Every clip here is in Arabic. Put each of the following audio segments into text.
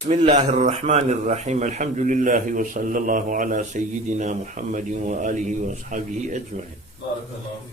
بسم الله الرحمن الرحيم. الحمد لله وصلى الله على سيدنا محمد وآله وأصحابه أجمعين.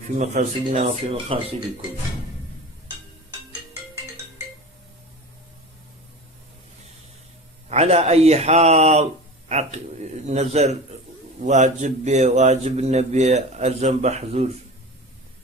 في مقاصدنا وفي مقاصدكم على أي حال نظر واجب بي واجب النبي أرزم بحذور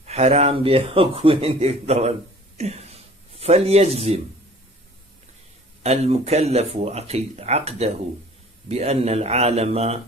حرام بي فليجزم. المكلف عقده بأن العالم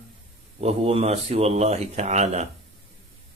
وهو ما سوى الله تعالى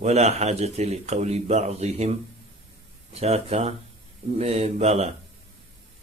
ولا حاجة لقول بعضهم تاكا بلى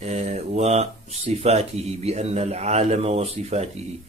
آه، وصفاته بأن العالم وصفاته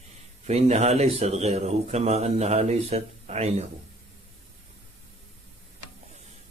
فإنها ليست غيره كما أنها ليست عينه.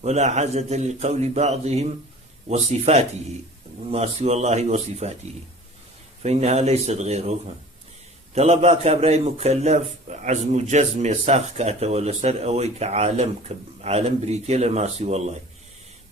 ولا حاجة لقول بعضهم وصفاته ما سوى الله وصفاته. فإنها ليست غيره طلبا كابراي مكلف عزم جزم ساخ ولا سر أوي كعالم عالم بريتيا لما سوى الله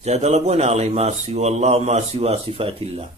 جا دلبون علي ما سوى الله. وما سوى صفات الله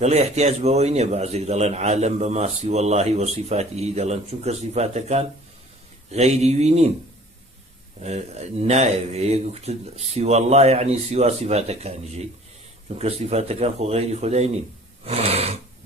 قال احتياج بوينه بعضي دلن عالم بما سوى الله وصفاته دلن شنك صفاته كان غير وينين نائب يقول سوى الله يعني سوى صفاته كان جي شنك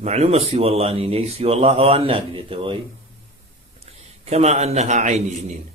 معلومة سوى الله نيني سوى الله أوان ناقلته وي كما أنها عين جنين.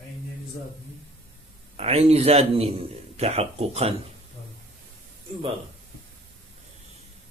عين زادني عين زادنين تحققا. بلى.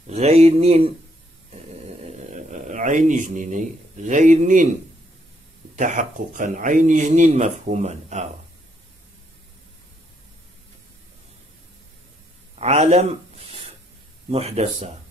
غير نين عين جنيني غير نين تحققا. عين جنين مفهوما آه. عالم محدثة.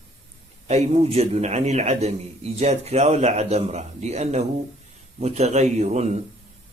أي موجد عن العدم إيجاد كرا ولا عدم را لأنه متغير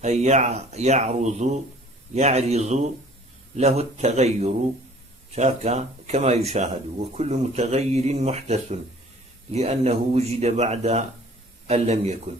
أي يع- يعرض يعرض له التغير شاكا كما يشاهد. وكل متغير محدث لأنه وجد بعد أن لم يكن.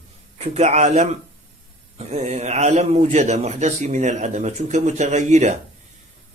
شنك عالم عالم موجودة محدث من العدم. شنك متغيرة؟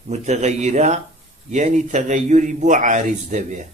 متغيرة يعني تغيري بو عارض دبيه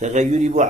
تغيري بو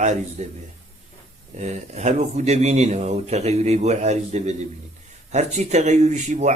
آه، هل وكو دبينين أو تغيري بو عارض دبيه دبينين هرچی تغيري بو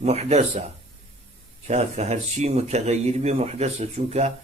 محدثة شاك هرشي متغير به محدثة چونك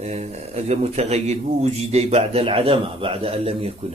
أجا متغير به وجدي بعد العدم بعد أن لم يكن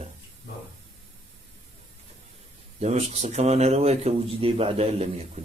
دمشق قصة كمان رويك وجدي بعد أن لم يكن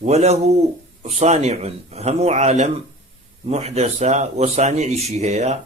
وله صانع هم عالم محدثة وصانع شيء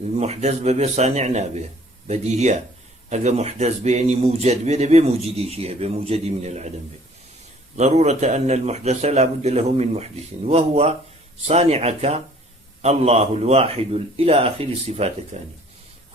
المحدث ببي صانعنا به بديهية أجا محدث به يعني موجد به موجدي شيء به موجدي من العدم به ضرورة أن المحدث لا بد له من محدث. وهو صانعك الله الواحد إلى آخر الصفات الثانية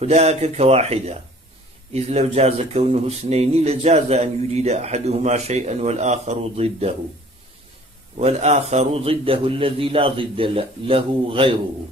خداك كواحدة. إذ لو جاز كونه اثنين لجاز أن يريد أحدهما شيئا والآخر ضده. والآخر ضده الذي لا ضد له غيره.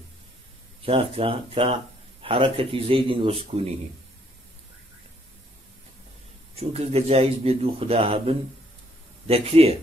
كحركة زيد وسكونه. چونکە گەجایز بێ دوو خدا هەبن دەکرێت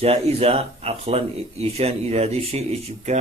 جائزە عقلەن ئیشان ئیرادەی شەیئێکی بکە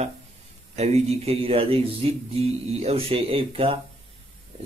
ئەوی دیکە ئیرادەی زیدی ئەو شەیئەی بکە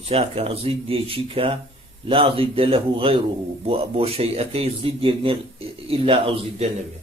چاکە زیدێکی کە لا ضد له غيره بۆ شەیئەکەی زیدێک نێ ئللا ئەو زیدە نەبێ.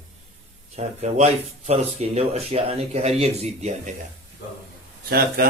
چاکە وای فەرسکەین لەو ئەشیانەی کە هەر یەک زیدیان هەیە. شاكا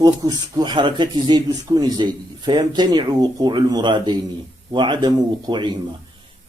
وكو سكو حركة زيد وسكون زيد فيمتنع وقوع المرادين وعدم وقوعهما.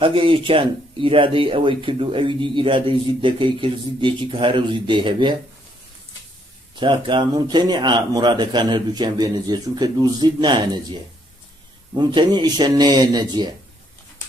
أجا كان إرادي أو كدو أويدي إرادي زد كي كر زد يشك هارو زد هبه شاكا ممتنع مراد كان هدو كان بين نجيه چونك دو زد نا نجيه ممتنع شنه نجيه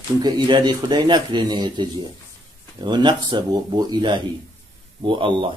چونك إرادي خداي ونقص بو, بو إلهي بو الله.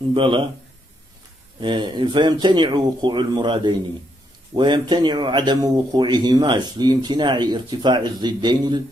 بلى. آه، فيمتنع وقوع المرادين ويمتنع عدم وقوعهما لامتناع ارتفاع الضدين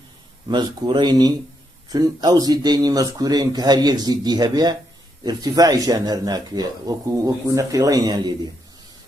المذكورين. شن أو زدين مذكورين كهر يك زديها بها ارتفاع شان هرناك وكو, وكو نقيلين يعني لديه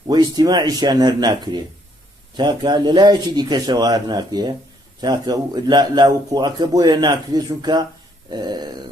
واستماع شان هرناك تاكا لا يجدي كشوا هرناك تاكا لا, وقوعك بويا ناكري شنك آه،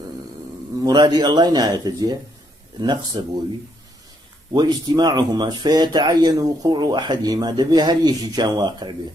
مرادي الله نهاية جية نقص بوي واجتماعهما فيتعين وقوع أحدهما. دبي هريشي كان واقع به.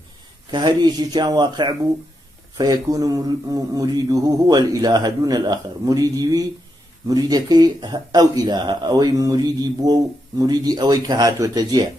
كهريشي كان واقع بو فيكون مريده هو الإله دون الآخر. مريدي مريدكي أو إله. أو مريدي بو مريدي أو كهاتو تجيه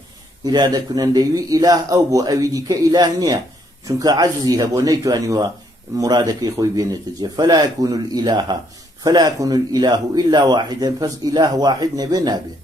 إرادة كنندوي إله أو بو. أويدي كإله نيا چونك عجزي هبو نيتواني مرادك خوي بينتجه فلا يكون الإله فلا يكون الإله إلا واحدا فس إله واحد نبي نبي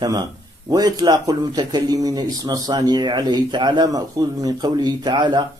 تمام. وإطلاق المتكلمين اسم الصانع عليه تعالى مأخوذ من قوله تعالى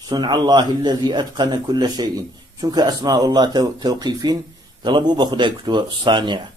صنع الله الذي أتقن كل شيء. شنك أسماء الله توقيفين طلبوا بخداي كتو صانع.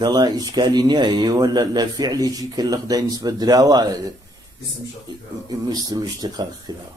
قال إشكالي نية ولا لا فعل شيء كل خداي نسبة دراوة اسم اشتقاق خلاف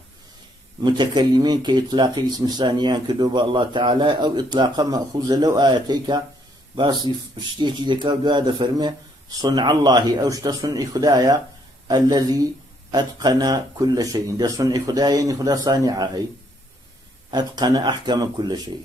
متكلمين كإطلاق اسم ثانيان كدوب الله تعالى أو إطلاقا مأخوذ لو آياتيك. باسي اشتيتي دكا هذا فرمه صنع الله أو شت صنع خدايا الذي أتقن كل شيء. ده صنع خدايا يعني خدا صانع أي. أتقن أحكم كل شيء.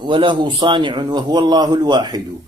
وله صانع وهو الله الواحد.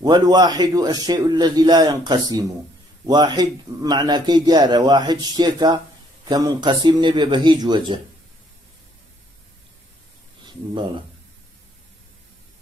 والواحد الشيء الذي لا ينقسم. واحد معنى كي ديارة واحد شيكا كمنقسم نبي بهيج وجه. بلا.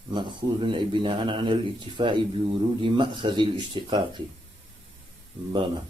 مأخوذ بناء على الاكتفاء بورود مأخذ الاشتقاق. بلا.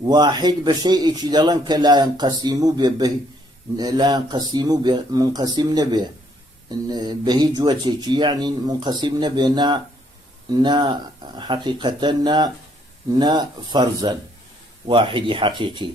واحد بشيء دلنك لا ينقسم به لا ينقسم منقسم نبي. بهيج وجه يعني منقسم نبي نا نا حقيقة نا نا فرزا واحد حقيقي.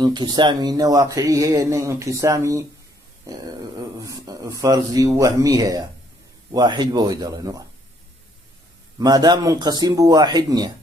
انقسامي نا واقعي هي نا انقسامي آه، فرزي وهمي هي. واحد بوي دلنو ما دام منقسم بواحد نيا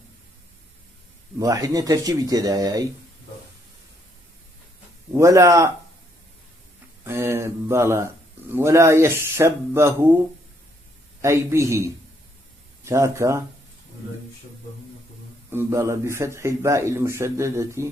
واحد نيا ترتيبي تدا أي؟ ولا آه، بلا ولا يشبه أي به. تاكا ولا يشبه بل بفتح الباء المشددة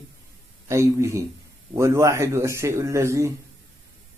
أي به. والواحد الشيء الذي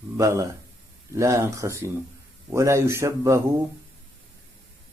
بلى لا ينقسم ولا يشبه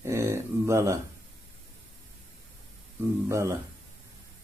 آه، بلى بلى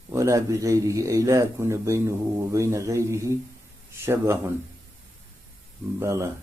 ولا بغيره أي لا يكون بينه وبين غيره شبه بلى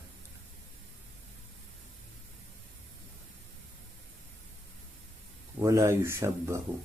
ولا يشبه.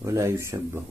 ولا يشبه.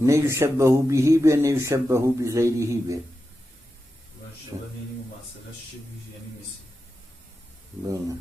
لا يشبه به بأن يشبه بغيره به. والشبه يعني مماثلة الشبه يعني مثل بلى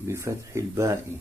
بفتح الباء.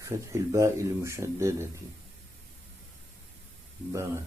فتح الباء المشددة بلى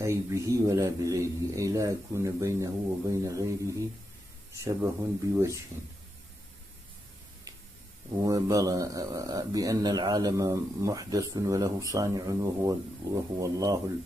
أي به ولا بغيره أي لا يكون بينه وبين غيره شبه بوجه. وبلى بأن العالم محدث وله صانع وهو, وهو الله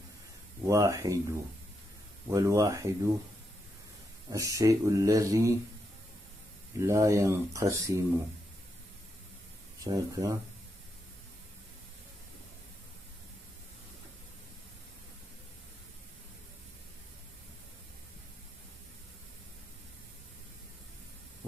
الواحد. والواحد الشيء الذي لا ينقسم. شاكا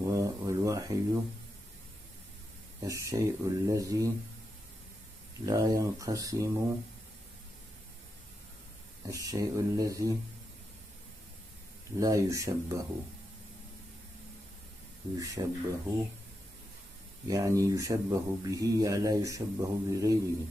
والواحد الشيء الذي لا ينقسم الشيء الذي لا يشبه. يشبه يعني يشبه به يعني لا يشبه بغيره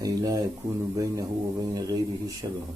أي لا يكون بينه وبين غيره شبه.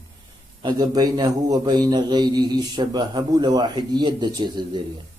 أجا بينه وبين غيره شبه هبو لواحد يد الدريا.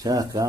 چاکە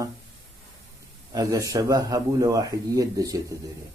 ئەگە شەبە هەبوو لە واحدیت دەچێتە دەرێ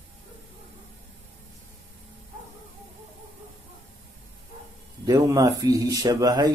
دەو مافیهی شەبەهەی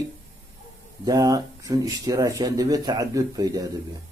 دا چون اشتراکیان دەبێت تعدد پەیدا دەبێت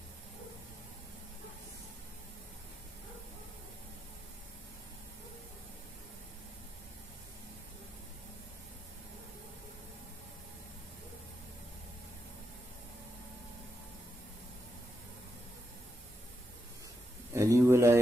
ألي ولا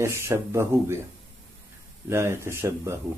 يشبه به. لا يتشبه.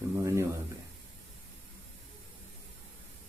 كما نوى به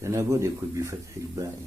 تنابود يكون بفتح الباء.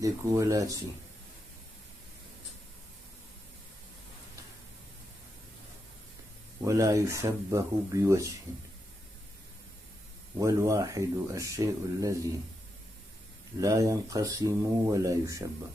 لكولاتي ولا يشبه بوجه. والواحد الشيء الذي لا ينقسم ولا يشبه.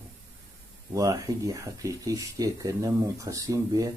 واحد حقيقي شتيك نمنقسم به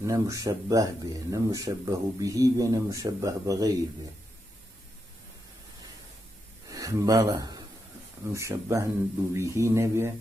نمشبه به نمشبه به به نمشبه بغير به. بلى مشبه به نبي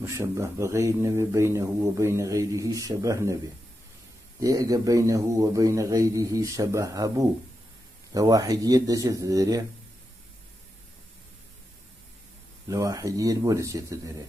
مشبه بغير نبي بينه وبين غيره شبه نبي. ديق بينه وبين غيره شبه هبو لواحد يد تدري لواحد لە واحدیت بۆ دەچێتە دەرێ.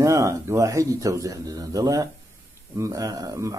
نا دواحدی تەوزیع دەدەن دەڵێ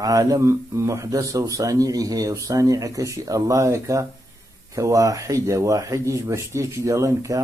عالم محدەسە و سانیعی هەیە و سانیعەکەشی ئەللایەکە کە واحیدە واحدیش بە شتێکی دەڵێن کە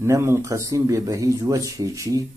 نمنقسم به بهيج وجهي شي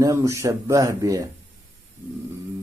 نمشبه به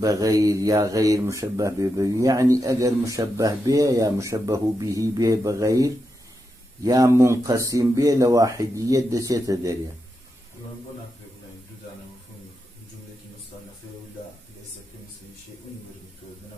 بغير يا غير مشبه به يعني أجر مشبه به يا مشبه به به بغير يا منقسم به لواحدية دسيت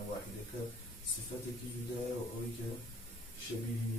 واحدة صفتك جداية وأويك شبيه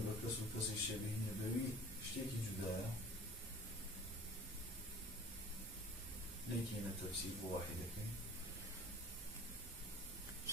تفسير واحدة.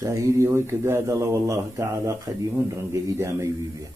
ساهيري دل والله تعالى قديم رنج إدامي بيه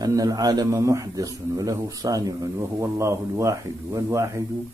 أن العالم محدث وله صانع وهو الله الواحد والواحد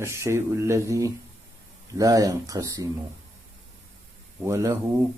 الشيء الذي لا ينقسم. وله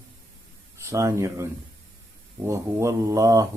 صانع وهو الله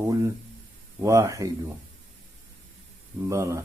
الواحد. بلى.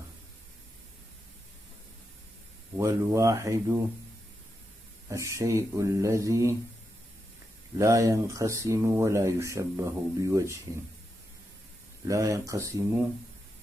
والواحد الشيء الذي لا ينقسم ولا يشبه بوجه لا ينقسم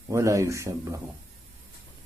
ولا يشبه.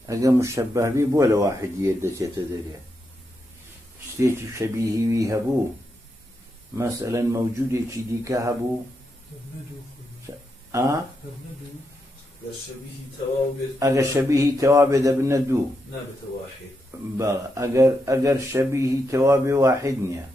أجا مشبه به ولا واحد يدك يتدري شتيك شبيه ويهبو مثلا موجودة كدي كهبو آه الشبيه توابد أجا شبيه توابع بندو نابت واحد. بلى أجر أجر شبيه توابع واحد نيا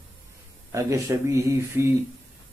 أجا شبيه في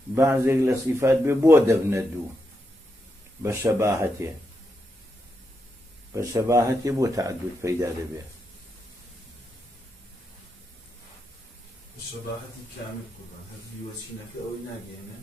بعض الصفات ببود بندو بشباهته بشباهته بو تعدد پیدا دبه الشباهة كامل قرآن. هذه وسينة أو ناقينة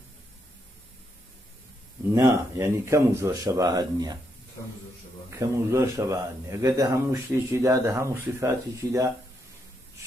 نا يعني كم زور شباهت نيا كم زور. کەم و زۆر شەبان ئەگەدە هەموو شتێکی دادە هەموو سفاتێکی دا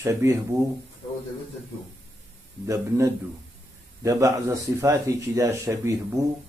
شەبیه بوو دەبنە دوو دە بەعزە سفاتێکی دا شەبیه بوو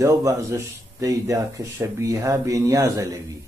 دەو بەعزە شتەیدا کە شەبیها بێنیازە لەوی.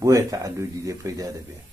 بۆیە تەعدودی لێ پەیدا دەبێت.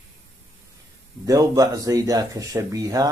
دەو بەعزەیدا کە شەبیها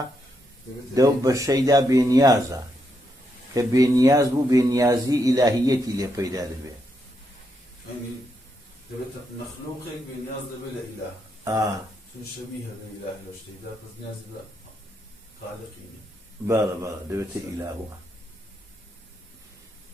دەو بەشەیدا بێنیازە. کە بێنیاز بوو بێنیازی ئیلاهیەتی لێ پەیدا دەبێت. يعني دبت مخلوقك بنياز دبل إله آه شن شبيه لإله لو شتي إذا قصد نياز خالقين بارا بارا دبت إله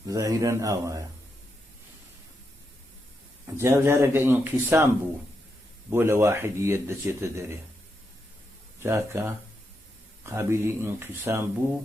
ظاهرا آوايا جاو جارك انقسام بو بۆ لە واحدیت دەچێتە دەرێ. چاکە قابلی ئینقیسان بوو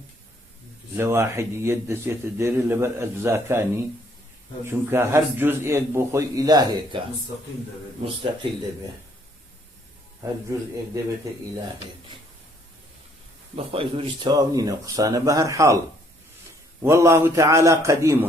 لە واحدیت دەچێتە دەرێ لەبەر ئەجزاکانی چونکە هەر جزئێک بۆ خۆی ئیلاهێکە. مستقيم دبل مستقل دەبێ. هەر جزئێک دەبێتە ئیلاهێک. بەخۆی زوریش تەواو نینە قسانە بە هەر حاڵ. والله تعالى قديم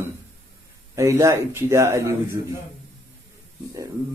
أي لا ابتداء لوجوده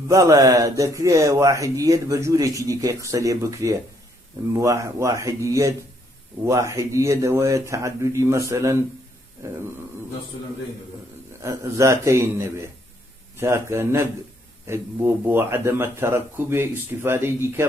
بەڵێ دەکرێ واحدیت بە جوورێکی دیکەی قسە لێ بکرێ. وا- واحدیت واحدیە دەوەیە تعددی مەسەلەن ذاتين نبي. چاکە نەک بۆ بۆ عدەمە تەرەکوبێ ئیسیفادەی دیکە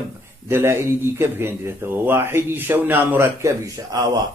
دەلایلی دیکە بهێنرێتەوە واحدی شەو نامڕەکەبیشە ئاوا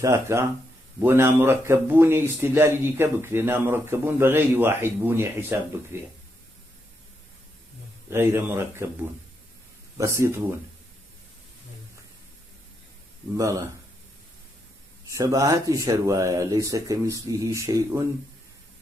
چاکە بۆ نامڕەکەبوونی ئیسیلالی دیکە بکرێ نامڕەکەبوون بە غیری واحد بوونی حیساب بکرێ غير مركب بون. ليس كمثله شيء.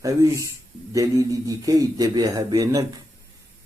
أويش دليل ديكي دبيها بينك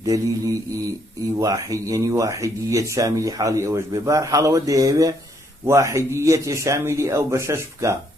دليل إي, إي واحد يعني واحدية شامل حالي أوش ببار. حالة وديه واحدية شامل أو بشش بكا.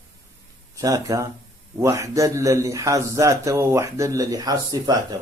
ساكا وحدة للحاز ذاته ووحدة للحاز صفاته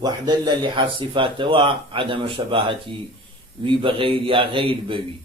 وحدة للحاز صفاته عدم شباهتي وي بغير يا غير بوي.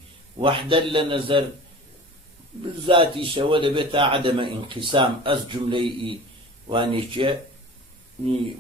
ذاتي شوى لبتا عدم انقسام أز جملي وانيشي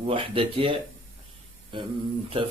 وحدتي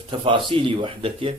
تفاصيل وحدتي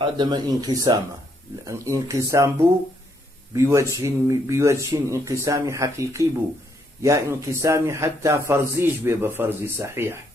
عدم انقسامه انقسام بو بوجه بوجه انقسام حقيقي بو يا انقسام حتى فرزيش بي بفرزي صحيح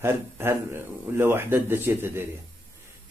هر هر لوحدة دشيت دري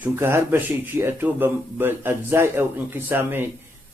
چونکە هەر بەشێکی ئەتۆ بە ئەجزای ئەو ئینقسامی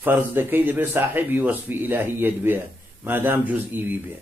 فەرز دەکەی دەبێت صاحبی وەصفی ئیلاهیت بێ مادام جزئیوی بێ.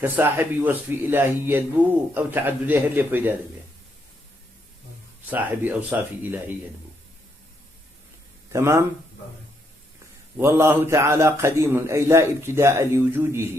کە صاحبی وەصفی ئیلاهیت بوو ئەو تعددێ هەر لێ پەیدا دەبێ. صاحبی ئەوصافی ئیلاهیت بوو. تمام؟ والله تعالى قديم أي لا ابتداء لوجوده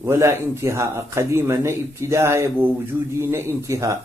ولا انتهاء. قديما نا ابتداء وجودي نا انتهاء.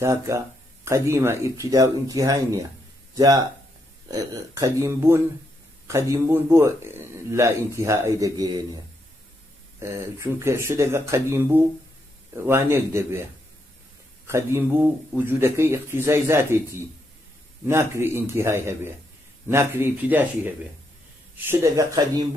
ساكا قديمة ابتداء انتهاء جاء قديم بون قديم بون بو لا انتهاء أي دقيقين چونکە شتێکە قەدیم بوو وانێک دەبێ. قەدیم بوو وجودەکەی اقتیزای زاتێتی ناکری ئینتیهای هەبێ. ناکری ابتداشی هەبێ. شتێکە قەدیم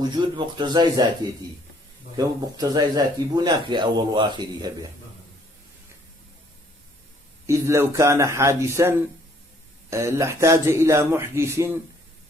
وجود مقتزای زاتێتی کە مقتزای ذاتی بوو ناکری ئەوەڵ و هەبێ. إذ لو كان حادثا لاحتاج إلى محدث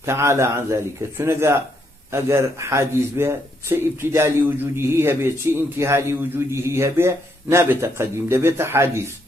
تعالى عن ذلك. شنقا أجر حادث به شيء ابتداء لوجوده هبه شيء انتهاء لوجوده هبه نابت قديم دبت حادث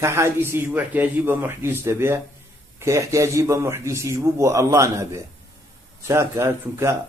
كحادث يجب احتياجي بمحدث دبه كاحتياجي بمحدث يجب الله نابه ساكا چونك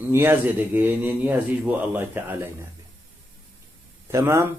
نيازي دقي يعني نيازي يجب الله تعالى نابه تمام؟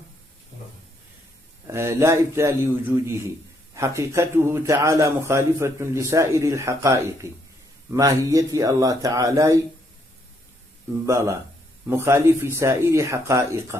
لا ابتداء لوجوده حقيقته تعالى مخالفة لسائر الحقائق. ماهية الله تعالى بلى مخالف سائر حقائق.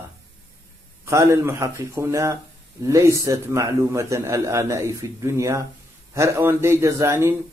قال المحققون ليست معلومة الآن في الدنيا. هر أون دي دزانين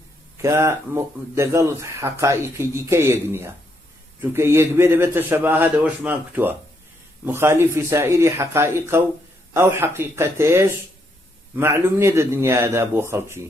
كدقل حقائق دي كي يقنيا چونك يقبل بيت شباهة دوش ما كتوا مخالف سائر حقائق أو حقيقتيش معلوم نيد الدنيا هذا أبو خلشي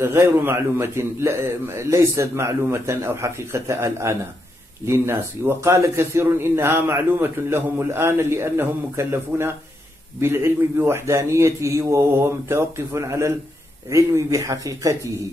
غير معلومة ليست معلومة أو حقيقة الآن للناس. وقال كثير إنها معلومة لهم الآن لأنهم مكلفون بالعلم بوحدانيته وهو متوقف على العلم بحقيقته.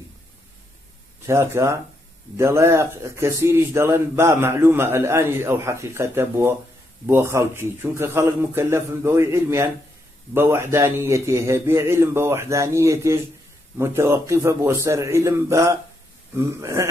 تاكا دلا كثير دلن با معلومة الآن أو حقيقة بو بو خلقي. چونك خلق مكلف بوي علميا بوحدانيته بعلم بوحدانيته متوقفة بوسر علم با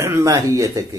ماهيتك.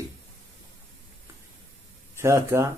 شاكا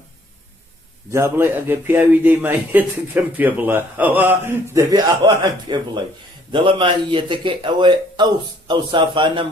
جابڵێ ئەگە پیاوی دەی ماهیەتەکەم پێ بڵێ. ئەوە دەبێ ئەوانە پێ بڵێ. دەڵە ماهیەتەکەی ئەوە ئەو ئەو سافانە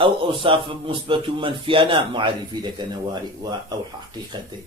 ئەو ئەو ساف مثبت و منفیانە معرفی دەکەنەواری و ئەو حقیقەتەی.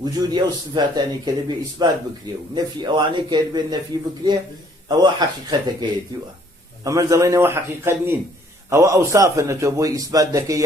وجودی ئەو صفاتانی کە دەبێ ئیسبات بکرێ و نەفی ئەوانەی کە دەبێ نەفی بکرێ ئەوە حقیقەتەکەیەتی وە ئەمە دەڵێنەوە حقیقەت نین. ئەوە ئەو سافەنەتەوە بۆی ئیسبات دەکەی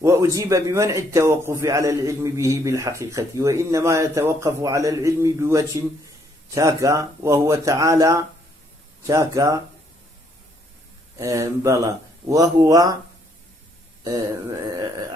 وأجيب بمنع التوقف على العلم به بالحقيقة وإنما يتوقف على العلم بوجه شاكا وهو تعالى شاكا بلى وهو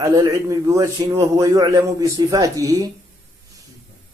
على العلم بوجه وهو يعلم بصفاته.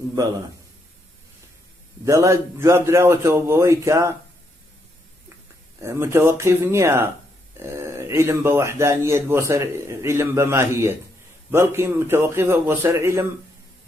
بلى. دل جواب دراوته بويك متوقف نيا علم بوحدانية بوصر علم بماهية بەڵکی متوقفە بۆ سەر علم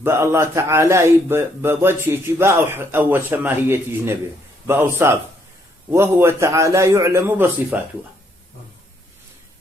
بە الله تعالای بە با ئەو سەماهیەتیش نەبێ بە ئەوصاف وهو تعالى يعلم بصفاته.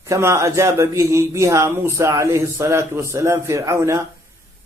كما أجاب به بها موسى عليه الصلاة والسلام فرعون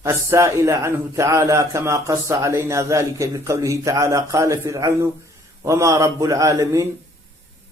السائل عنه تعالى كما قص علينا ذلك بقوله تعالى قال فرعون وما رب العالمين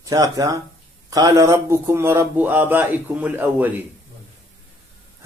تاكا قال ربكم ورب آبائكم الأولين.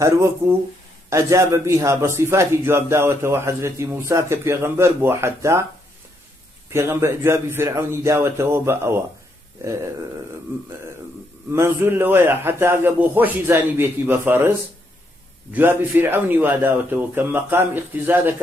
هروكو أجاب بها بصفات جواب داوة وحزرة موسى كبيغنبر بو حتى بيغنبر جواب فرعوني داوة وبأوا. منزول لويا حتى أقبو خوشي زاني بيتي بفرز جواب فرعوني واداوته كم مقام اقتزادك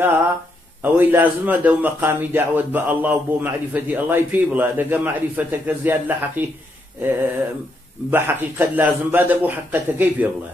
ئەوەی لازمە دەو مەقامی داوت بە الله بۆ معریفەتی ئەڵی پێی بڵە دەگە معریفەتەکە زیاد لە حەقی بە حقیقت لازم با دەبوو حقەتەکەی پێ بڵێ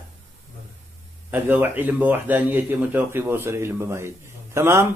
ئەگە علم بوحدانية متوقي بوصل علم بمايد تمام؟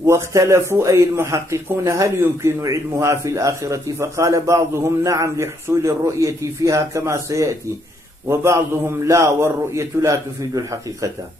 واختلفوا أي المحققون هل يمكن علمها في الآخرة؟ فقال بعضهم نعم لحصول الرؤية فيها كما سيأتي وبعضهم لا والرؤية لا تفيد الحقيقة.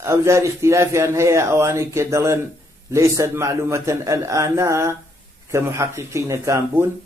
أو جار اختلاف عن هي أواني كدلن ليست معلومة. الآن كمحققين كان بون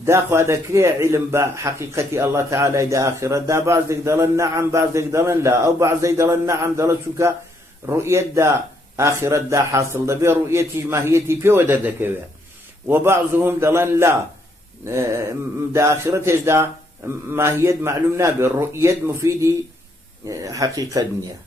داخوا دكري علم بحقيقة الله تعالى إذا آخرة دا بعض دلن نعم بعض دلن لا. أو بعض دلن نعم دلن شكا رؤية دا ئاخرەتدا حاصل دەبێ ڕوئەتی ماهیەتی پێوە دەردەکەوێت و بعضهم دەڵێن لا داخرە تێشدا ماهیت معلوم نابێت ڕوئەت مفیدی حقیقت نییە.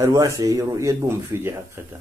هەرواشەی ڕوئەت بۆ مفیدی حقەتە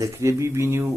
دەکرێ بیبینی و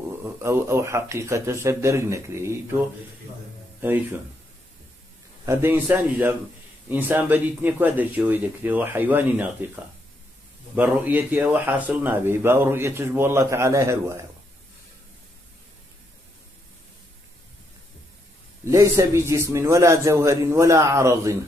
ئەو حقیقەتە سەر دەرگ نەکرێ. تۆ؟ چۆن؟ هەردە ئینسانی ئینسان بەدیت نیە کوا دەرچەوەی دەکرێەوە حیوانی ناتیقا بە ڕوئەتی ئەوە حاصل نابێ با ڕوئەتش بۆ الله تعالى هەروایەوە ليس بجسم ولا جوهر ولا عرض.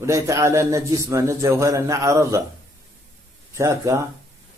ولا تعالى أن جسما نجوهرا نعرضا شاكا؟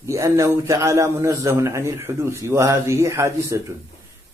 لأنه تعالى منزه عن الحدوث وهذه حادثة.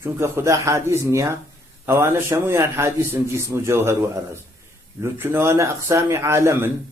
چونك خدا حادث نيا؟ أو أنا شمويا حادث جسم جوهر وعرض. لو أنا أقسام عالم.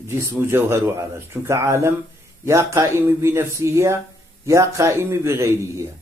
جسم جوهر وعرض چونك عالم يا قائم بنفسه يا قائم بغيره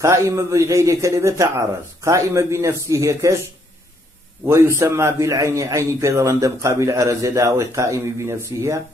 قائم بغيره كلمة تعرض قائم بنفسه كش ويسمى بالعين عين بيضلن مقابل أرزدا وقائم بنفسها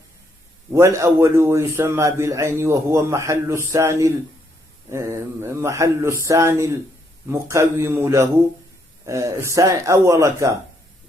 والأول ويسمى بالعين وهو محل الثاني محل الثاني المقوم له. أولك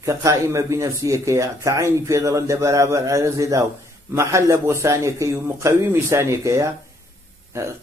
كقائمة بنفسه كعين بيضلن برابر أرزدا محل بوثاني كي مقوم ثاني كيا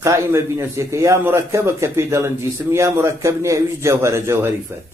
قائمة بنفسك يا مركبة كبيدلن جسم يا مركبني جوهر جوهري فات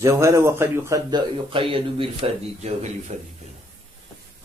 جوهر وقد يقيد بالفرد جوهر الفرد.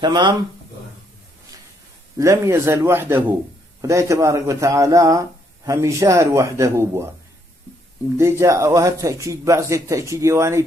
تمام؟ لم يزل وحده. خداي تبارك وتعالى هم شهر وحده بوا. ديجا وها تأكيد بعض التأكيد يواني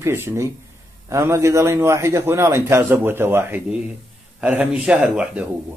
بيشني أما قدلين واحدة ونالين تازب وتواحده هر هم شهر وحده بوا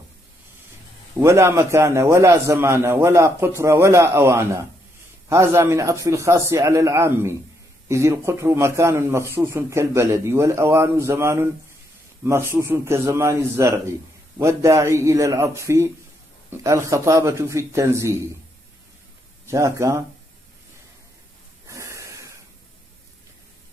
ولا مكان ولا زمان ولا قطر ولا أوانا هذا من عطف الخاص على العام. إذ القطر مكان مخصوص كالبلد والأوان زمان مخصوص كزمان الزرع. والداعي إلى العطف الخطابة في التنزيه. شاكا.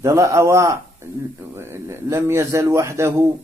دلا أوا لم يزل وحده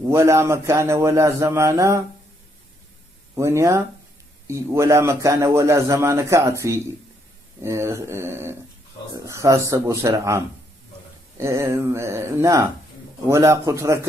ولا مكان ولا زمان. ونيا ولا مكان ولا زمان كعد في خاصة بسر عام. نا ولا قطرك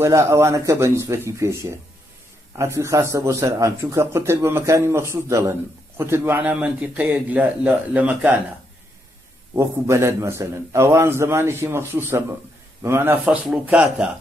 ولا أوانك بالنسبة فيشه عطفي خاصة بسر عام. شوك قتل بمكان مخصوص دلن. قتل بمعنى منطقية لمكانه وكو بلد مثلا. أوان زماني شي مخصوصة بمعنى فصل كاتا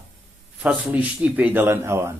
فصل اشتي بيدلن أوان.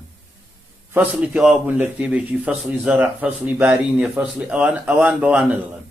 فصل تواب لكتيبه فصل زرع فصل بارينية فصل أوان أوان بوان دلن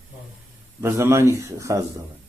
بە زمانی خاص دەڵێن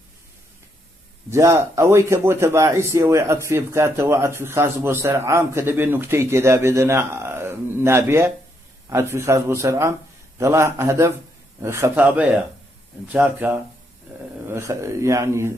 جا ئەوەی کە بۆ تەباعیسی ئەوەی عەتفێ بکاتەوە عەتفی خاص بۆ سەر عام کە دەبێت نوکتەی تێدا بێدە نابێ عەتفی خاص بۆ سەر عام. دەڵا هەدەف خەتابەیە چاکە يعني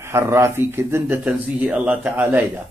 حرافي كدن تنزيه الله تعالى ده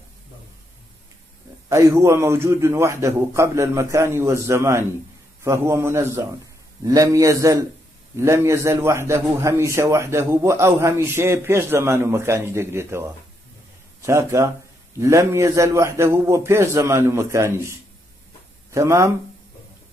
أي هو موجود وحده قبل المكان والزمان فهو منزع لم يزل لم يزل وحده هميشه وحده أو هميشه بيش زمان ومكان دقريتوا تاكا لم يزل وحده بيش زمان ومكانش تمام؟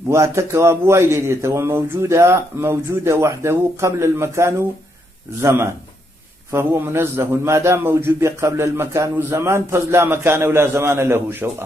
واتكوا بواي لديته وموجودة موجودة وحده قبل المكان زمان. فهو منزه. ما دام موجود قبل المكان والزمان فز لا مكان ولا زمان له شوء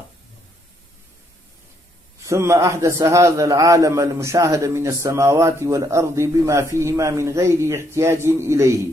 ثم أحدث هذا العالم المشاهد من السماوات والأرض بما فيهما من غير احتياج إليه.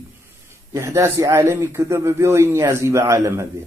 إحداث عالم كدب بيوين يازي عالم به.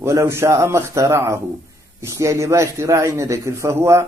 ولو شاء ما اخترعه. اشتيالي با اختراع ندكر. فهو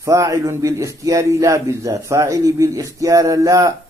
فاعل بالإختيار لا بالذات. فاعل بالإختيار لا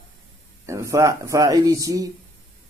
فاعل شي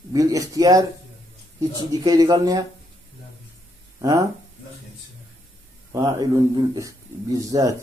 بالاختيار. هيك دي كي قالني ها؟ فاعل بالذات.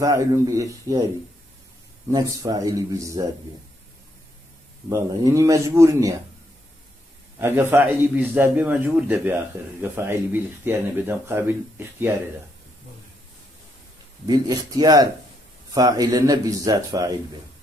فاعل بالاختيار نفس فاعل بالذات. بلا يعني مجبور نيا اگه فاعلی بالذات به مجبور ده به آخر. اگه فاعلی بالاختيار نبدم قابل اختيار ده بالاختيار فاعل بالذات فاعل به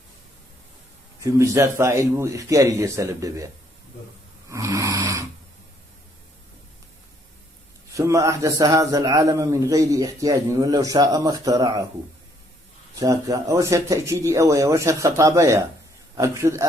في بالذات فاعل بو اختياري جي سلب دبي ثم أحدث هذا العالم من غير احتياج ولو شاء ما اخترعه. شاكا أو شر تأكيدي أو وشر خطابيا أقصد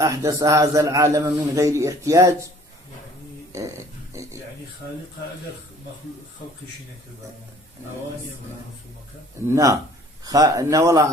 أحدث هذا العالم من غير احتياج؟ يعني, يعني خالق خلق شنك نعم. نەوەڵا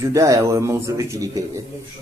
جودایەوە مەوزوعێکی دیکەی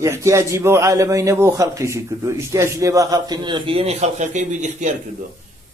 احتیاجی بەو عالەمەی نەبوو خەڵقیشی کردو. ئیشتیاش لێ با خەڵقی نەکردێنی خەڵقەکەی بی اختیار کردو.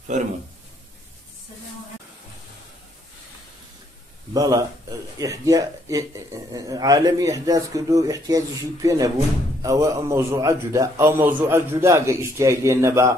فەرمون. بەڵە عالەمی ئەحداس کردو احتیاجیشی پێ نەبوو. ئەوە ئەو مەوزوعە جودا ئەو مەوزوعە جوداگە ئیشتیای لێ نەبا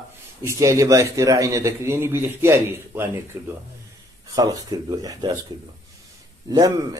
ئیشتیا لێ با اختیراعی نەدەکردێنی بیل اختیاری وانێ کردووە. خەڵق کردو احداس کردووە لم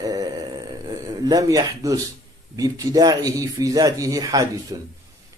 لم يحدث بابتداعه في ذاته حادث.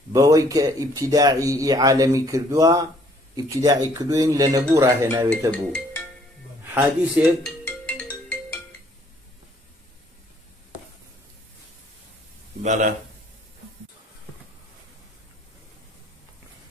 بويك ابتداعي عالمي كردوا ابتداعي كردوين لنبورا هنا ويتبو. حادثة بلى.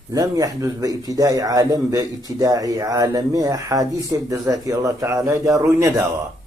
لم يحدث بابتداء عالم بابتداء عالمي حادثة دزاتي الله تعالى دا روي نداوا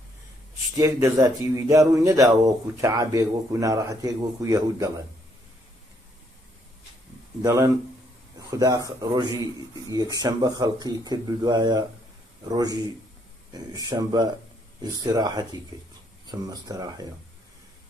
شتيك دزاتي ويدا روي نداوا وكو تعابيك وكو ناراحتيك وكو يهود دلن دلن خدا روجي يكشنبه خلقي كد بدوايا روجي شنبه استراحتي كد ثم استراح يوم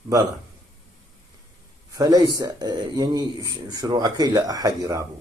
بلى فليس يعني شروعك لا أحد رابو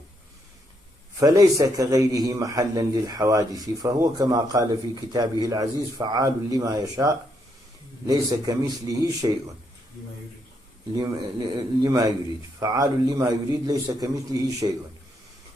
فليس كغيره محلا للحوادث فهو كما قال في كتابه العزيز فعال لما يشاء. ليس كمثله شيء. لما يريد. فعال لما يريد ليس كمثله شيء.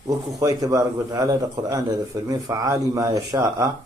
وكو خوي تبارك وتعالى القرآن هذا فرمي فعال ما يشاء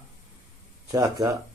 تاك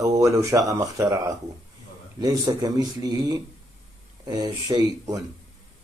أو ولو شاء ما اخترعه. ليس كمثله شيء.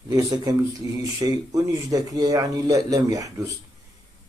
ليس كمثله شيء نجدك يعني لم يحدث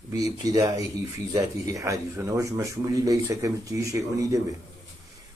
بابتداعه في ذاته حادث. وجه مشمول ليس كمثله شيء. يدبه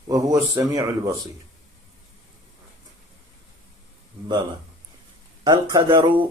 وهو السميع البصير. بلى. القدر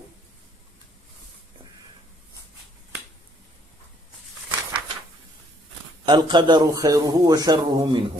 القدر خيره وشره منه.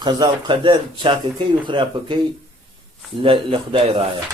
قضاء قدر شاككي يخرابكي لخداي رايه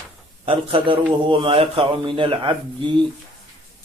القدر وهو ما يقع من العبد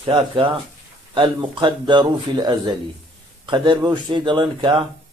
كاكا المقدر في الأزل. قدر بوشتي دلن كا آه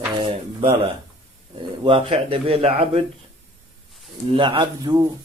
بلا. واقع دبي لعبد لعبد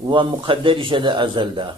ومقدر شد أزل دا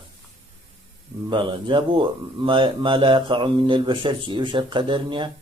بلا. جابوا ما, ما لا يقع من البشر شيء وش قدرنيا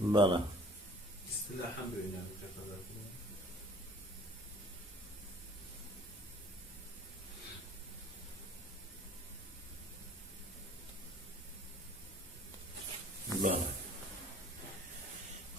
بلا. استلاحا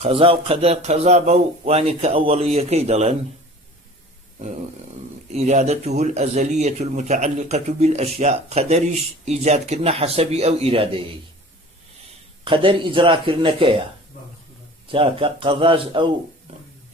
قضاء وقدر قضاء بو واني كأولية كيدلن إرادته الأزلية المتعلقة بالأشياء قدرش إيجاد كرنا حسب أو إرادة قدر إجرا كرنا كيا تاكا قضاز أو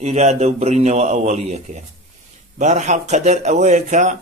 إرادة وبرينة وأولية كيا بارحال قدر أويكا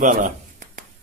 بلا.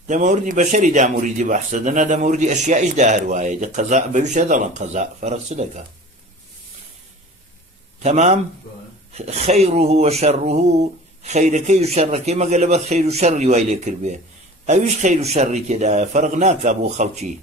ده موردي بشري ده موردي بحث. ده ده موردي أشياء إيش ده هرواية قضاء بيوش هذا قضاء فرق صدقة. تمام؟ خيره وشره. خيركي وشركي ما قلبت خير وشر ويلي كربية. أويش خير وشر كده؟ فرقناك أبو خلقي.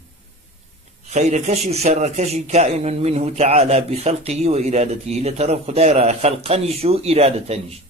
خيركش وشركش كائن منه تعالى بخلقه وإرادته. لترف خدايرا خلقني شو إرادتنيش.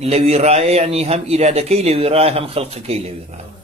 لو راية يعني هم إرادكي لو راية هم خلقكي لو راية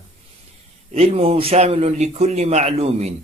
علمه شامل لكل معلوم.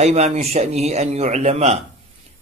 أي ما من شأنه أن يعلما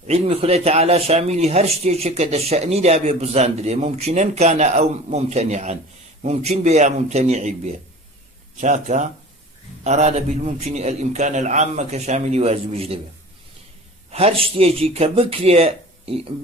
علم خدای شامل هر شتێکە کە دەشەنی دا بێ بزاندرێ ممکنن كان أو ممتنعا ممكن بێ یا ممتنعی بێ چاکە أراد بالممكن الإمكان العام كشامل واجبش دبي هر شتێکی کە بکرێ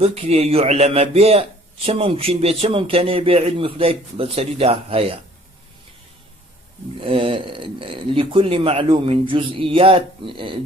بکرێ يعلم بێ چه ممكن بێ چه ممتنع بێ علمی خدای بەسەریدا هەیە لكل معلوم جزئيات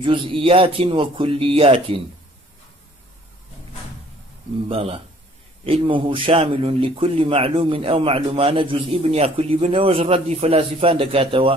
جزئيات وكليات بلى. علمه شامل لكل معلوم أو معلومان جزء ابن يا كل ابن وجه ردي فلاسفان دكاتوا.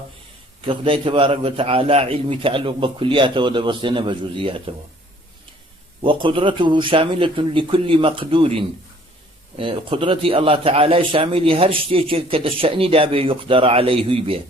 كخداي تبارك وتعالى علم تعلق بكلياته ودبسنا بجزئياته وقدرته شاملة لكل مقدور. قدرتي الله تعالى شامل هر شيء كد الشأن دابه يقدر عليه به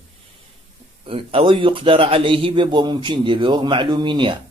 أو يقدر عليه به وممكن به معلومين يعني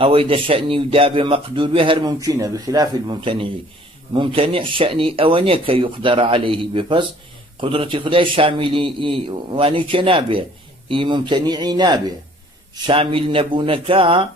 أو إذا شأني ودابة مقدور بهر ممكنة بخلاف الممتنع. ممتنع شأني أونيك يقدر عليه بفس قدرة خدای شاملی وانی چه نابه؟ ای ممتنعی نابه. شامل نبونکا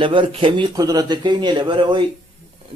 لبر کمی قدرتکی نیه لبر اوی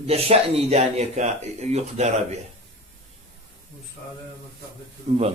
دشأنی دانیکا يقدر به. بل.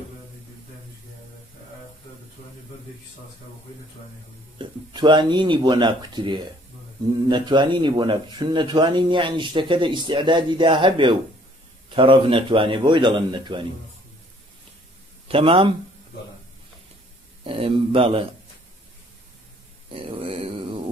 توانيني بۆ ناکوترێ. نتوانيني بۆ ناکوت چون نتوانین یعنی شتەکە دە ئیسعدادی دا هەبێ و تەڕەف نتوانێ بۆی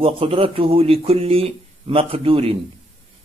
وقدرته لكل مقدور.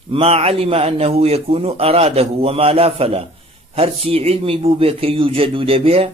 ما علم أنه يكون أراده وما لا فلا. هرسي علمي بو بك يوجد دبي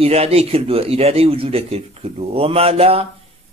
إرادي كردو إرادي وجود كردو وما لا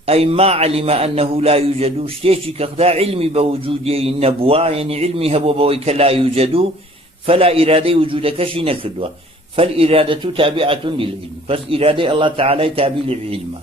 أي ما علم أنه لا يوجد. شتيشي كخدا علمي بوجودي النبوة يعني علمي هبو بويك لا يوجد فلا إرادة وجودك شي نكردوا فالإرادة تابعة للعلم. فالإرادة الله تعالى تابع للعلم.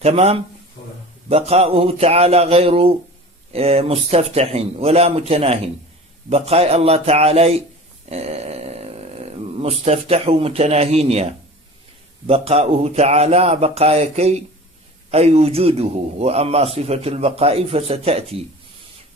تمام؟ بقاؤه تعالى غير آه، مستفتح ولا متناه بقاء الله تعالى آه، مستفتح متناهين بقاؤه تعالى بقايكي أي وجوده وأما صفة البقاء فستأتي.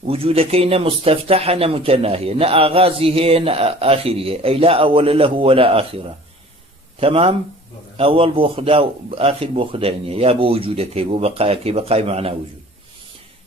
وجود كين مستفتحا متناهية نا آخره. أي لا أول له ولا آخرة. تمام؟ أول بوخدا آخر بوخدا يا بو وجودك بو بقاي معنى وجود.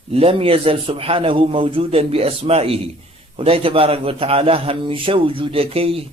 لم يزل سبحانه موجودا بأسمائه. خداي تبارك وتعالى همش وجودك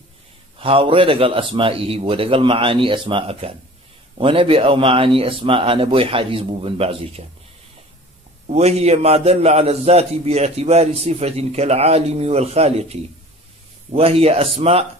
هاوري دقل أسمائه ودقل معاني أسماء كان ونبي أو معاني أسماء أنا بوي حديث بو بن بعضي كان. وهي ما دل على الذات باعتبار صفة كالعالم والخالق. وهي أسماء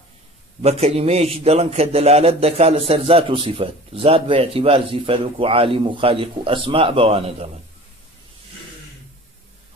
بكلميش دلن كدلالة دكال سر ذات وصفات ذات باعتبار صفة عالم وخالق أسماء بوانا دلن.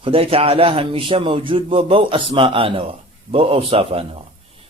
خداي تعالى هميشه موجود بو بو أسماء آنوا بو أوصاف آنوا.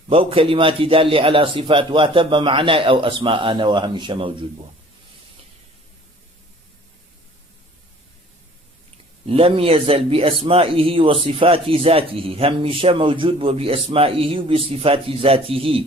بو كلمات دالة على صفات واتب معنى أو أسماء أنا وهمش موجود بو لم يزل بأسمائه وصفات ذاته همش موجود بو بأسمائه وبصفات ذاته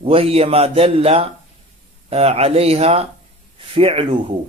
وهي ما دل آه، عليها فعله.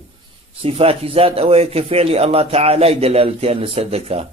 صفات ذات أو كفعل الله تعالى دلالتين لسدك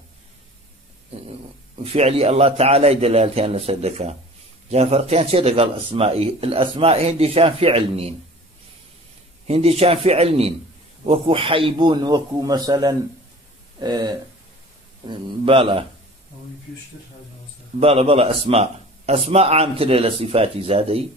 فعل الله تعالى دلالتين لسدك جا فرقيان شيء قال أسمائي الأسماء هندي شان فعل نين هندي شان فعل نين وكو حيبون وكو مثلا آه بالا. بالا بالا أسماء. أسماء عامترة لصفات زادي.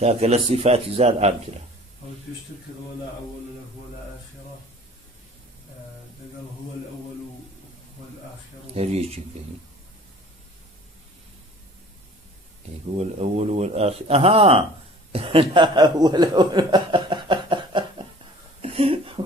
تاك لصفات زاد عامترة أو تشترك ولا أول له ولا آخرة دقل هو الأول والآخر هريش هو الأول والآخر. أها! هو الأول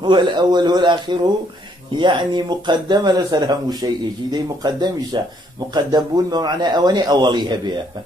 هو الأول والآخر يعني مقدمة لسرهم شيء. جدي مقدم إيشا مقدمون بمعنى أولي أوليها بها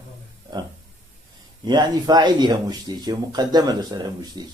آه. يعني فاعلها مشتيش مقدمة لسرهم مشتيش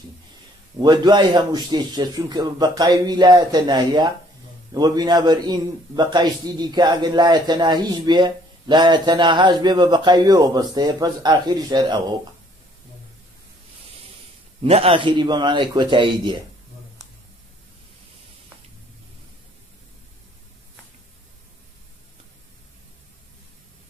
ودوايها مشتيش چونك بقاي ولاية وبنابر إن بقاي شتيدي كأجن لا يتناهيش به لا يتناهاش به بقاي وبسته بس آخر شر أو نا آخري بمعنى كوتايديه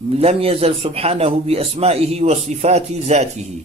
لم يزل سبحانه بأسمائه وصفات ذاته.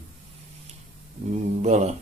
بلى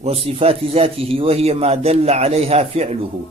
وصفات ذاته وهي ما دل عليها فعله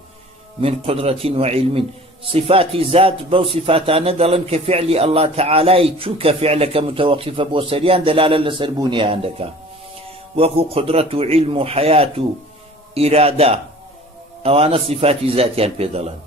من قدرة وعلم. صفاتی ذات بەو صفاتانە دەڵن کە فعلی ئەلله تعالای چووکە فعلەکە متەوەقیفە بۆ سەریان دەلالە لە سەربوونیان دەکا. وەکو قدرەت و علم و حیات و ئیرادا ئەوانە صفاتی ذاتیان پێ دەڵن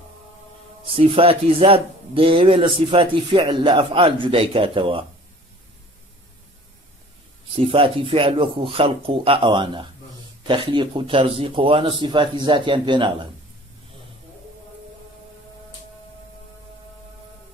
صفاتی ذات دەیەوێت لە صفاتی فعل لە ئەفعال جودای کاتەوە. صفاتی فعل وەکو خەلق و ئەوانە. تەخلیق و تەرزیق وانە صفاتی ذاتیان پێ ناڵێن.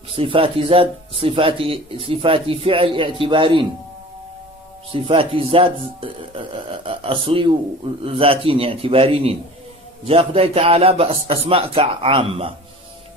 صفات ذات صفات صفات فعل اعتبارين. صفات ذات أصلي ذاتين اعتبارين جاء خدای تعالى بأسماء عامة.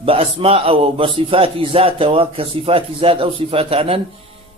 بأسماء أو بصفات ذات كصفات ذات أو صفات أنن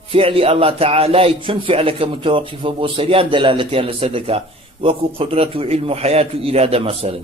فعل الله تعالى تن فعلك متوقف بو سريان دلالتي على صدقة وكو قدرة علم حياة إرادة مثلا.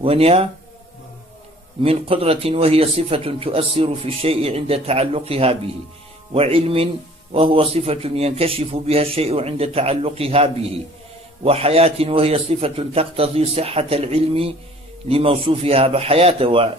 ونيا من قدرة وهي صفة تؤثر في الشيء عند تعلقها به وعلم وهو صفة ينكشف بها الشيء عند تعلقها به وحياة وهي صفة تقتضي صحة العلم لموصوفها بحياته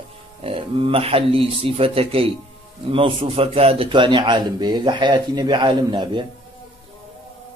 محلي صفتكي موصوفك دتواني عالم به حياتي نبي عالم نابه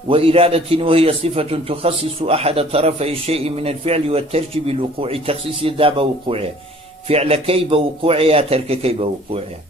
وإرادة وهي صفة تخصص أحد طرفي الشيء من الفعل والترك بالوقوع تخصيص داب وقوعه فعل كي بوقوعه ترك كي بوقوعه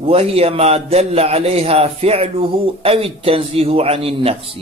وهي ما دل عليها فعله أو التنزيه عن النقص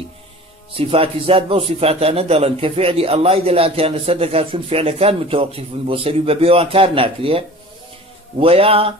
صفات ذات بو صفات ندلا كفعل الله دلالتي أن صدق شون فعل كان متوقف بوسري ببيوان كار ناكريه. ويا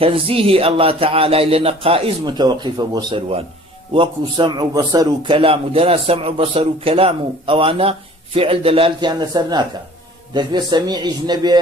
تنزيه الله تعالى لنا قائز متوقف بوسروان وكو سمع بصر كلام دنا سمع بصر كلام أو أنا فعل دلالتي أن سرناك دكري سميع جنبي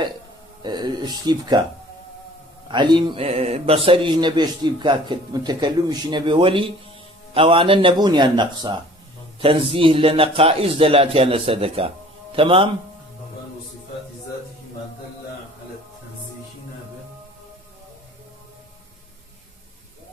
اشتبكا عليم بصر جنبي متكلم جنبي ولي أو أنا النبوني النقصة تنزيه لنقائص دلاتي على صدقة. تمام؟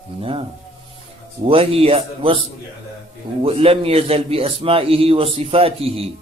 نعم. وهي وص... لم يزل بأسمائه وصفاته.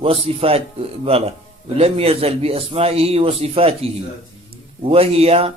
وصفات بلى. لم يزل بأسمائه وصفاته. وهي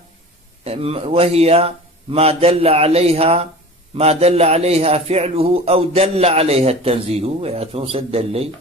وهي ما دل عليها ما دل عليها فعله أو دل عليها التنزيه يعني سد لي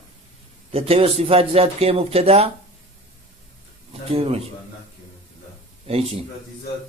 تتوي صفات ذات كي مبتدا؟ أي شيء؟ صفات ذات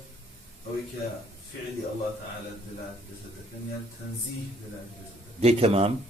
أو كفعل الله تعالى دلالة جسدك يعني تنزيه دلالة جسدك. دي تمام.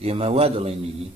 يما واد الله ينجي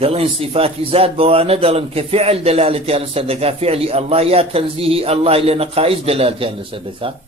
دلين صفات ذات بوانا دلن كفعل دلالة على صدقة فعل الله يا تنزيه الله لنقائز دلالة على صدقة.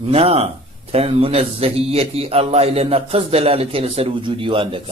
نا تن منزهيتي الله لنا قصد دلالة لسر وجودي وعندك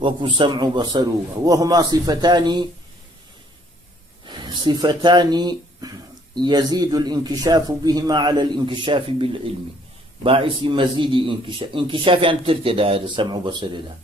وكو سمع بصر وهما صفتان صفتان يزيد الانكشاف بهما على الانكشاف بالعلم. باعث مزيد انكشاف انكشاف يعني ترتدى هذا السمع بصر ده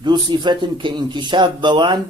دو صفة كانكشاف بوان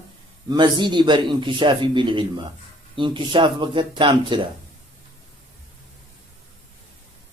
مزيد بر انكشاف بالعلم. انكشاف بك تام ترى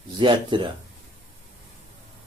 زيادة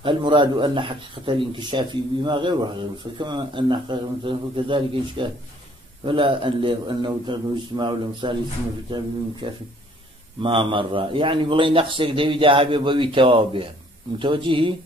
المراد أن حقيقة الانكشاف بما غير حقيقة فكما أن حقيقة كذلك إشكال ولا أن- أنه تغنو اجتماع الأمثال ثم في كتاب من كافي ما مر يعني بڵێ نەقسێک دەویدا هەبێ بەوی تەواو بێ متوجهی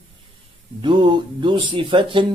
دوو سیفەتن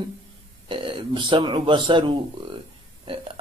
سەمع و بەسەر و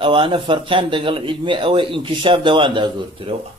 ئەوانە فەرقان دەگەڵ عیلمێ ئەوە ئینکشاف دەواندا زۆرترەوە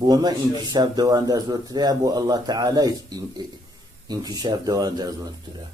بۆمە ئینکشاف دەواندا زۆرترەیە بۆ ئەلله تەعالای ئینکشاف دەواندا زۆرترە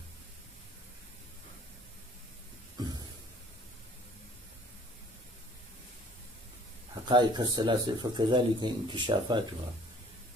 حقائق الثلاثة فكذلك انكشافاتها.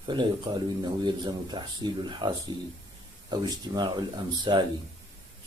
فلا يقال إنه يلزم تحصيل الحاصل أو اجتماع الأمثال.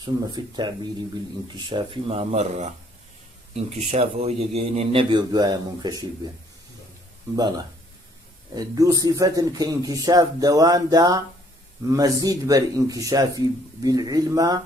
ثم في التعبير بالانكشاف ما مر. انكشاف هو يجين النبي ودعاء منكشف به. بلى. دو صفة كانكشاف دوان دا مزيد بر انكشاف بالعلم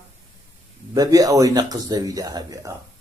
ببي أو ينقص دويدا هبئة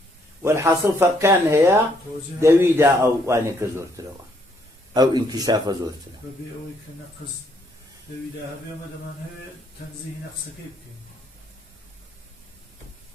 والحاصل فكان هي دويدا أو وانك زورتروا. أو انكشاف بکەین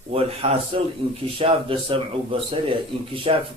والحاصل انكشاف ده سمع وبصر انكشاف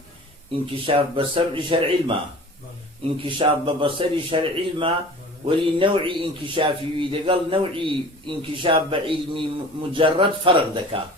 انكشاف بسمع شرعي ما. بەڵێ انكشاف ببصر شرعي ما. بەڵێ ولنوع انكشافي ويدا قال نوعي انكشاف بعلمي مجرد فرق دكا.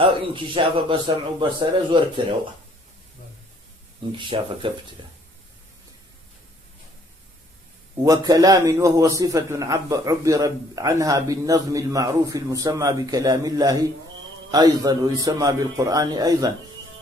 أو انكشاف بسمع وبصر زورترا بەڵێ انكشاف كبترا وكلام وهو صفة عب- عبر عنها بالنظم المعروف المسمى بكلام الله أيضا ويسمى بالقرآن أيضا.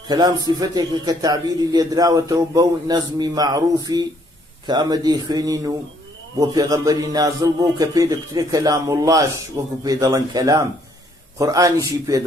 كلام صفتك كتعبير اليدرا وتوبو نظم معروف كأمدي خينين بو پیغمبری نازل بو که پی دکتر کلام اللهش وکو پی دلن کلام. قرآنی شي پی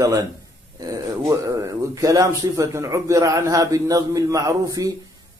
دلن كلام صفة عبر عنها بالنظم المعروف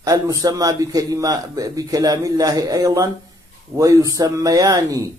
المسمى بكلمة بكلام الله أيضا ويسميان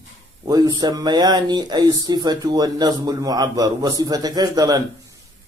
ويسميان أي الصفة والنظم المعبر. وصفة كشدلا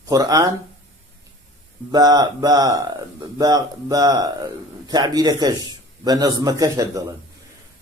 قرآن؟ با با با با تعبير كش بنظم كشدلا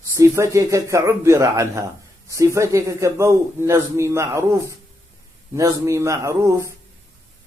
صفتك كعبر عنها. صفتك كبو نظم معروف نظم معروف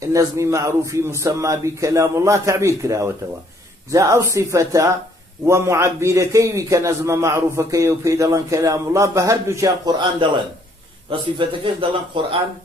النظم معروف مسمى بكلام الله تعبير كراوتوا. جاء صفة ومعبر كيوي كنظم معروف كي وكي دلن كلام الله؟ بهردو شان قرآن دلن. بصفتك دلن قرآن؟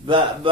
ب ب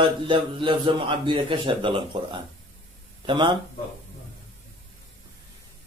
لفظ معبر كشر دلن قرآن. تمام؟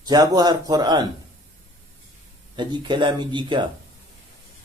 جابوها القرآن هدي كلام ديكا.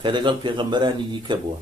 كذا قال پیغمبران ديكا بوا.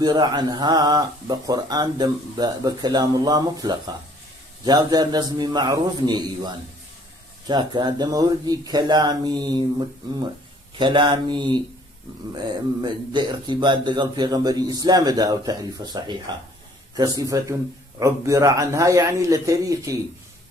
عبر عنها بقرآن دم بكلام الله مطلقا جاو دار نظمي معروف ني إيوان. شاكا دموردي كلامي كلامي ارتباط ده قال في إسلام ده أو تعريف صحيحة كصفة عبر عنها يعني لطريق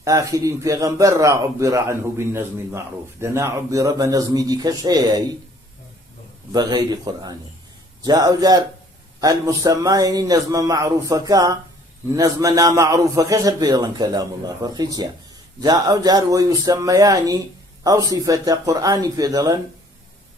آخرين في غنبر عبر عنه بالنظم المعروف. دنا عبر بنظم دي كشيء بغير قرآن جاء جار المسمى نظم معروفك نا معروفك شر بيضا كلام الله. فرقيتيا جاء جار ويسميان أو صفة قرآن بيضا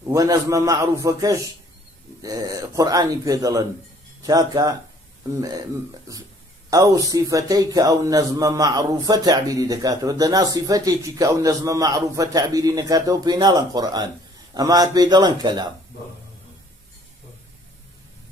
ونظم معروفكش آه، قرآن بيضا شاكا أو صفتيك أو نظم معروفة تعبيري دكاته ودنا صفتيك أو نظم معروفة تعبيري نكاته بينالا قرآن أما بيدلن كلام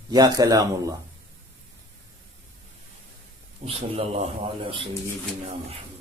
يا كلام الله. وصلى الله على سيدنا محمد.